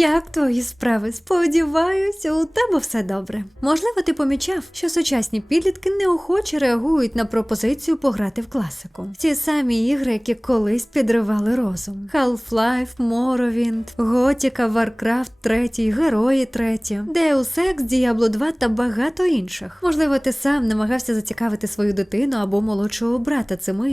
Як твої справи? Сподіваюся, у тебе все добре. Можливо, ти помічав, що сучасні підлітки неохоче реагують на пропозицію пограти в класику. Ті самі ігри, які колись підривали розум: Half-Life, Morrowind, Готіка, Warcraft 3, Герої 3, Deus Ex, Diablo 2 та багато інших. Можливо, ти сам намагався зацікавити свою дитину або молодшого брата цими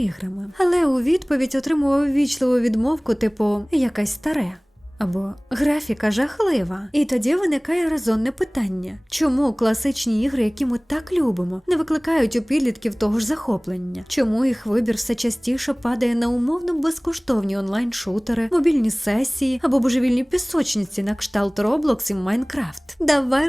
іграми, але у відповідь отримував вічливу відмовку, типу якась старе. Або графіка жахлива. І тоді виникає резонне питання: чому класичні ігри, які ми так любимо, не викликають у підлітків того ж захоплення? Чому їх вибір все частіше падає на умовно безкоштовні онлайн-шутери, мобільні сесії або божевільні пісочниці на кшталт Roblox і Майнкрафт? Давай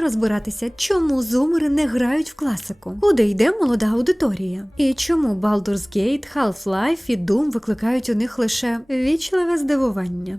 розбиратися, чому зумери не грають в класику, куди йде молода аудиторія, і чому Baldur's Gate, Half-Life і Doom викликають у них лише вічливе здивування.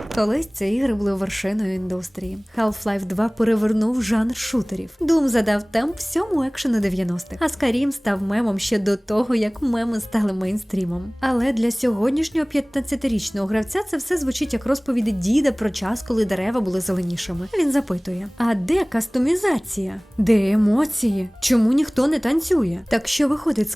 Колись ці ігри були вершиною індустрії. Half-Life 2 перевернув жанр шутерів. Doom задав темп всьому екшену 90-х, а Skyrim став мемом ще до того, як меми стали мейнстрімом. Але для сьогоднішнього 15-річного гравця це все звучить як розповіді діда про час, коли дерева були зеленішими. Він запитує: а де кастомізація? Де емоції? Чому ніхто не танцює? Так що виходить з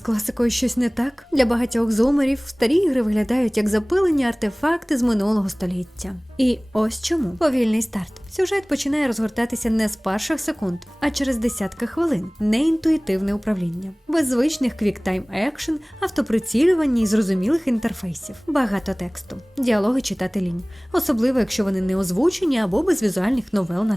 класикою щось не так? Для багатьох зумерів старі ігри виглядають як запилені артефакти з минулого століття. І ось чому повільний старт. Сюжет починає розгортатися не з перших секунд, а через десятки хвилин. Неінтуїтивне управління, без звичних квіктайм екшен, автоприцілювання і зрозумілих інтерфейсів, багато тексту, діалоги читати лінь, особливо якщо вони не озвучені або без візуальних новел на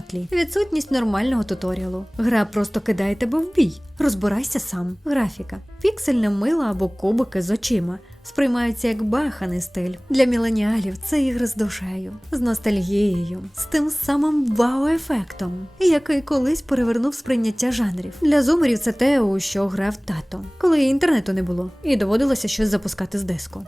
тлі. Відсутність нормального туторіалу. Гра просто кидає тебе в бій. Розбирайся сам. Графіка, піксельне мило або кубики з очима сприймаються як баханий стиль. Для міленіалів це ігри з душею, з ностальгією, з тим самим вау-ефектом, який колись перевернув сприйняття жанрів. Для зумерів це те, у що грав тато, коли інтернету не було, і доводилося щось запускати з диску.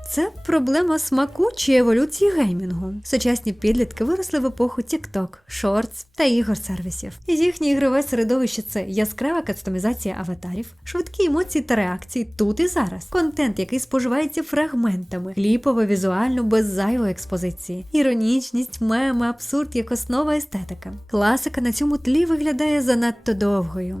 Це проблема смаку чи еволюції геймінгу. Сучасні підлітки виросли в епоху TikTok, Shorts та ігор сервісів. Їхнє ігрове середовище це яскрава кастомізація аватарів, швидкі емоції та реакції тут і зараз. Контент, який споживається фрагментами, кліпово, візуально, без зайвої експозиції, іронічність, меми, абсурд як основа естетика. Класика на цьому тлі виглядає занадто довгою,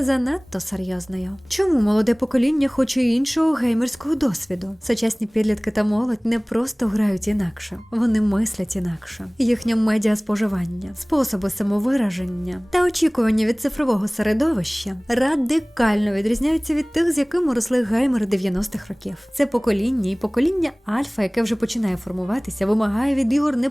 занадто серйозною. Чому молоде покоління хоче іншого геймерського досвіду? Сучасні підлітки та молодь не просто грають інакше, вони мислять інакше. Їхнє медіа споживання, способи самовираження та очікування від цифрового середовища радикально відрізняються від тих, з якими росли геймери 90-х років. Це покоління і покоління альфа, яке вже починає формуватися, вимагає від ігор не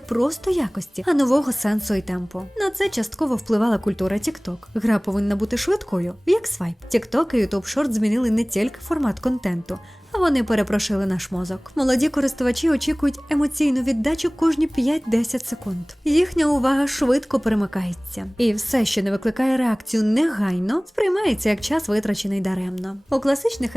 просто якості, а нового сенсу і темпу. На це частково впливала культура TikTok. Гра повинна бути швидкою, як свайп. TikTok і YouTube Short змінили не тільки формат контенту. Вони перепрошили наш мозок. Молоді користувачі очікують емоційну віддачу кожні 5-10 секунд. Їхня увага швидко перемикається, і все, що не викликає реакцію негайно, сприймається як час витрачений даремно. У класичних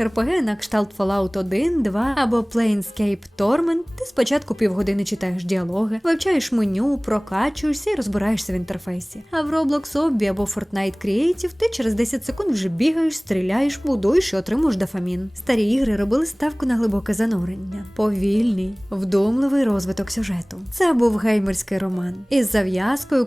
RPG на кшталт Fallout 1, 2 або Planescape Torment ти спочатку півгодини читаєш діалоги, вивчаєш меню, прокачуєшся і розбираєшся в інтерфейсі. А в Roblox Obby або Fortnite Creative ти через 10 секунд вже бігаєш, стріляєш, будуєш і отримуєш дофамін. Старі ігри робили ставку на глибоке занурення, повільний, вдумливий розвиток сюжету. Це був геймерський роман із зав'язкою,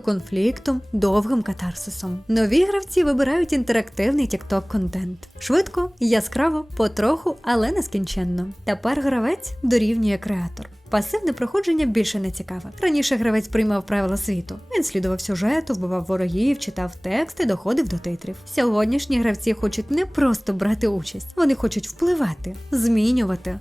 конфліктом, довгим катарсисом. Нові гравці вибирають інтерактивний тікток контент. Швидко, яскраво, потроху, але нескінченно. Тепер гравець дорівнює креатор. Пасивне проходження більше не цікаве. Раніше гравець приймав правила світу. Він слідував сюжету, вбивав ворогів, читав тексти, доходив до титрів. Сьогоднішні гравці хочуть не просто брати участь, вони хочуть впливати, змінювати,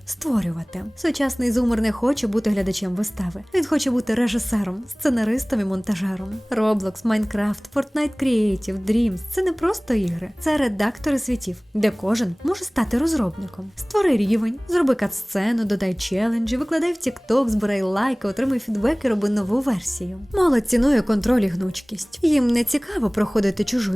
створювати. Сучасний зумер не хоче бути глядачем вистави. Він хоче бути режисером, сценаристом і монтажером. Roblox, Minecraft, Fortnite Creative, Dreams – це не просто ігри, це редактори світів, де кожен може стати розробником. Створи рівень, зроби кат-сцену, додай челенджі, викладай в TikTok, збирай лайки, отримай фідбек і роби нову версію. Молодь цінує контроль і гнучкість. Їм не цікаво проходити чужу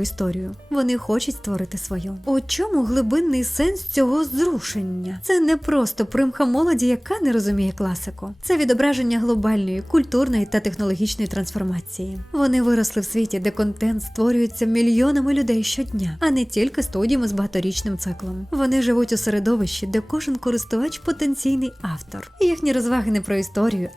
історію. Вони хочуть створити свою. У чому глибинний сенс цього зрушення? Це не просто примха молоді, яка не розуміє класику. Це відображення глобальної, культурної та технологічної трансформації. Вони виросли в світі, де контент створюється мільйонами людей щодня, а не тільки студіями з багаторічним циклом. Вони живуть у середовищі, де кожен користувач потенційний автор. Їхні розваги не про історію,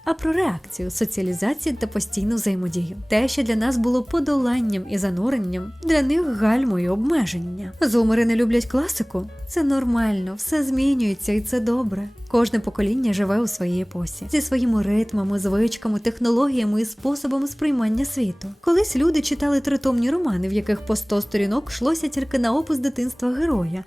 а про реакцію, соціалізацію та постійну взаємодію. Те, що для нас було подоланням і зануренням, для них гальмо і обмеження. Зумери не люблять класику. Це нормально, все змінюється і це добре. Кожне покоління живе у своїй епосі зі своїми ритмами, звичками, технологіями і способом сприймання світу. Колись люди читали тритомні романи, в яких по 100 сторінок йшлося тільки на опис дитинства героя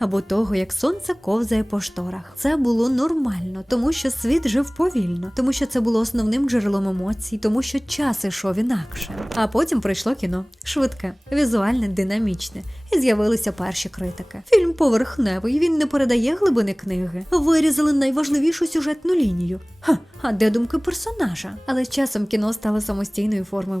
або того, як сонце ковзає по шторах. Це було нормально, тому що світ жив повільно, тому що це було основним джерелом емоцій, тому що час ішов інакше. А потім прийшло кіно швидке, візуальне, динамічне. І з'явилися перші критики. Фільм поверхневий, він не передає глибини книги. Вирізали найважливішу сюжетну лінію. Ха, а де думки персонажа? Але з часом кіно стало самостійною формою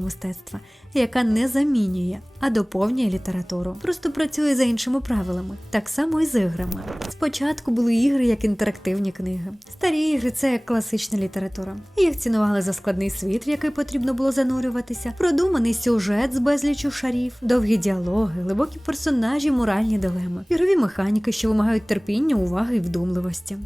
мистецтва, яка не замінює, а доповнює літературу. Просто працює за іншими правилами, так само і з іграми. Спочатку були ігри як інтерактивні книги. Старі ігри це як класична література. Їх цінували за складний світ, в який потрібно було занурюватися, продуманий сюжет з безлічу шарів, довгі діалоги, глибокі персонажі, моральні дилеми, ігрові механіки, що вимагають терпіння, уваги і вдумливості.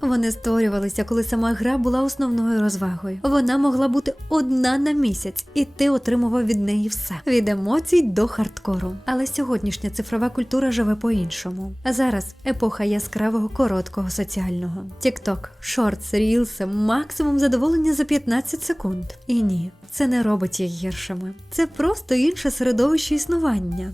Вони створювалися, коли сама гра була основною розвагою. Вона могла бути одна на місяць, і ти отримував від неї все від емоцій до хардкору. Але сьогоднішня цифрова культура живе по-іншому. А зараз епоха яскравого короткого соціального. Тікток, шортс, рілси, максимум задоволення за 15 секунд. І ні. Це не робить їх гіршими. Це просто інше середовище існування.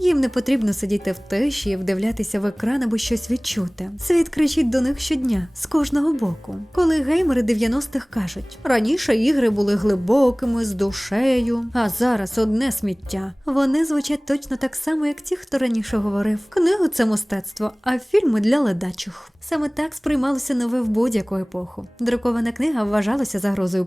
Їм не потрібно сидіти в тиші і вдивлятися в екран або щось відчути. Світ кричить до них щодня з кожного боку. Коли геймери 90-х кажуть, раніше ігри були глибокими, з душею, а зараз одне сміття. Вони звучать точно так само, як ті, хто раніше говорив. Книга це мистецтво, а фільми для ледачих. Саме так сприймалося нове в будь-яку епоху. Друкована книга вважалася загрозою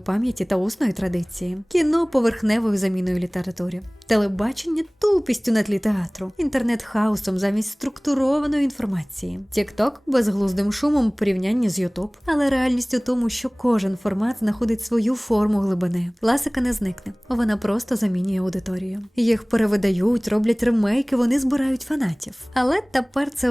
пам'яті та усної традиції. Кіно поверхневою заміною літературі. Телебачення тупістю на тлі театру, інтернет хаосом замість структурованої інформації, Тікток безглуздим шумом у порівнянні з Ютуб, але реальність у тому, що кожен формат знаходить свою форму глибини. Класика не зникне, вона просто замінює аудиторію. Їх перевидають, роблять ремейки, вони збирають фанатів. Але тепер це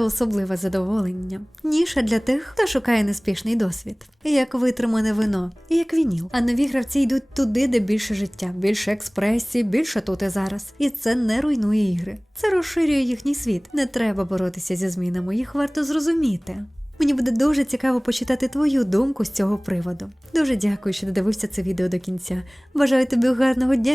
особливе задоволення. Ніша для тих, хто шукає неспішний досвід, як витримане вино, як вініл. А нові гравці йдуть туди, де більше життя, більше експресії, більше тут і зараз. І це не руйнує ігри. Це розширює їхній світ. Не треба боротися зі змінами, їх варто зрозуміти. Мені буде дуже цікаво почитати твою думку з цього приводу. Дуже дякую, що додивився це відео до кінця. Бажаю тобі гарного дня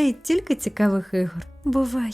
і тільки цікавих ігор. Бувай!